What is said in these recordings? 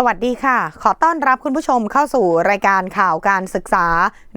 สวัสดีค่ะ ขอต้อนรับคุณผู้ชมเข้าสู่รายการข่าวการศึกษา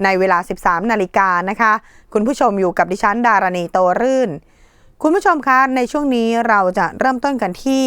ในเวลา 13 นาฬิกานะคะ คุณผู้ชมอยู่กับดิฉันดารณีโตรื่น คุณผู้ชมคะในช่วงนี้เราจะเริ่มต้นกันที่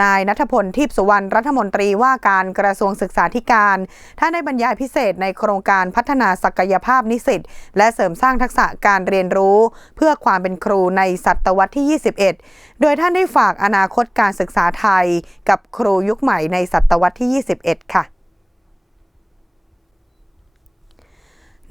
นายนัทพลทิพสุวรรณรัฐมนตรีว่าการกระทรวงศึกษาธิการ ท่านได้บรรยายพิเศษในโครงการพัฒนาศักยภาพนิสิตและเสริมสร้างทักษะการเรียนรู้ เพื่อความเป็นครูในศตวรรษที่ 21 โดยท่านได้ฝากอนาคตการศึกษาไทย กับครูยุคใหม่ในศตวรรษที่ 21 ค่ะ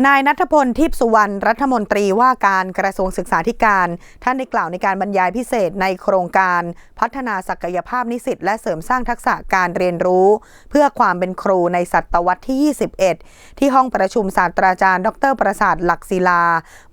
นายนัทพลทิพสุวรรณรัฐมนตรีว่าการกระทรวงศึกษาธิการ ท่านได้กล่าวในการบรรยายพิเศษในโครงการ พัฒนาศักยภาพนิสิตและเสริมสร้างทักษะการเรียนรู้ เพื่อความเป็นครูในศตวรรษที่ 21 ที่ห้องประชุมศาสตราจารย์ ดรประสาทหลักศิลา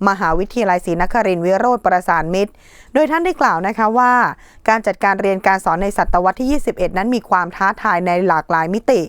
มหาวิทยาลัยศรีนครินทร์วิโรธประสานมิตร โดยท่านได้กล่าวนะคะว่า การจัดการเรียนการสอนในศตวรรษที่ 21 นั้นมีความท้าทายในหลากหลายมิติ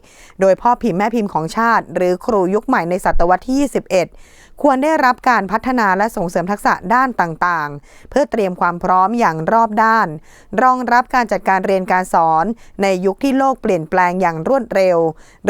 โดยพ่อพิมพ์แม่พิมพ์ของชาติ หรือครูยุคใหม่ในศตวรรษที่ 21ควรได้รับการพัฒนาและส่งเสริมทักษะด้านต่างๆ เพื่อเตรียมความพร้อมอย่างรอบด้าน รองรับการจัดการเรียนการสอน ในยุคที่โลกเปลี่ยนแปลงอย่างรวดเร็ว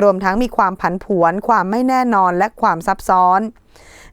รวมทั้งมีความผันผวน ความไม่แน่นอนและความซับซ้อน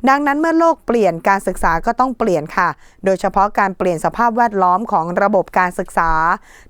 ดังนั้นเมื่อโลกเปลี่ยนการศึกษาก็ต้องเปลี่ยนค่ะ โดยเฉพาะการเปลี่ยนสภาพแวดล้อมของระบบการศึกษา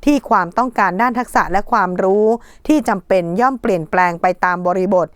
ที่ความต้องการด้านทักษะและความรู้ ที่จำเป็นย่อมเปลี่ยนแปลงไปตามบริบท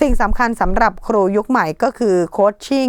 สิ่งสำคัญสำหรับครูยุคใหม่ก็คือโคชชิ่ง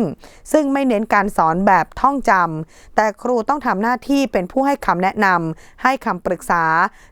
ซึ่งไม่เน้นการสอนแบบท่องจำแต่ครูต้องทำหน้าที่เป็นผู้ให้คำแนะนำให้คำปรึกษา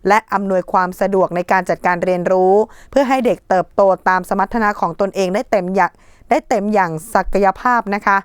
และอำนวยความสะดวกในการจัดการเรียนรู้ เพื่อให้เด็กเติบโตตามสมรรถนะของตนเองได้เต็มอย่าง ได้เต็มอย่างศักยภาพนะคะ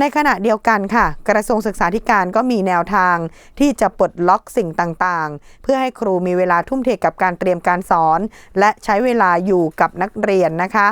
ในขณะเดียวกันค่ะ กระทรวงศึกษาธิการก็มีแนวทางที่จะปลดล็อกสิ่งต่างๆ เพื่อให้ครูมีเวลาทุ่มเทกับการเตรียมการสอน และใช้เวลาอยู่กับนักเรียนนะคะ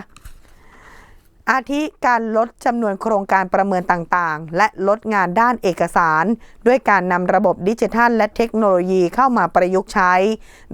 อาทิการลดจำนวนโครงการประเมินต่างๆ และลดงานด้านเอกสาร ด้วยการนำระบบดิจิทัล และเทคโนโลยีเข้ามาประยุกต์ใช้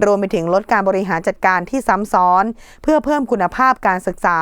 รวมไปถึงลดการบริหารจัดการที่ซ้ำซ้อน เพื่อเพิ่มคุณภาพการศึกษา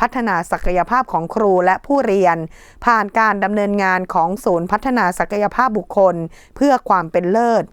พัฒนาศักยภาพของครูและผู้เรียน ผ่านการดำเนินงานของศูนย์พัฒนาศักยภาพบุคคล เพื่อความเป็นเลิศ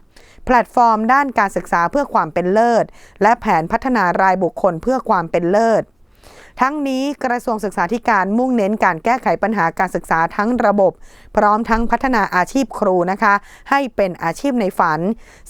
แพลตฟอร์มด้านการศึกษาเพื่อความเป็นเลิศ และแผนพัฒนารายบุคคลเพื่อความเป็นเลิศ ทั้งนี้กระทรวงศึกษาธิการมุ่งเน้นการแก้ไขปัญหาการศึกษาทั้งระบบ พร้อมทั้งพัฒนาอาชีพครูนะคะ ให้เป็นอาชีพในฝัน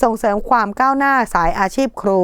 ส่งเสริมความก้าวหน้าสายอาชีพครู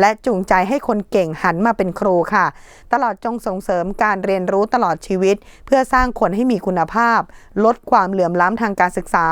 และจูงใจให้คนเก่งหันมาเป็นครูค่ะ ตลอดจงส่งเสริมการเรียนรู้ตลอดชีวิต เพื่อสร้างคนให้มีคุณภาพ ลดความเหลื่อมล้ำทางการศึกษา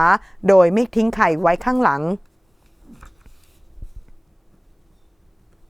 โดยไม่ทิ้งใครไว้ข้างหลัง